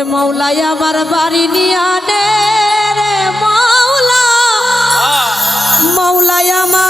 ওরে মৌলাই আমার বাড়ি নিয়া রে মৌলা। মৌলাই আমার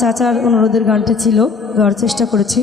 চাচার অনুরোধের গানটা ছিল গাওয়ার চেষ্টা করেছি।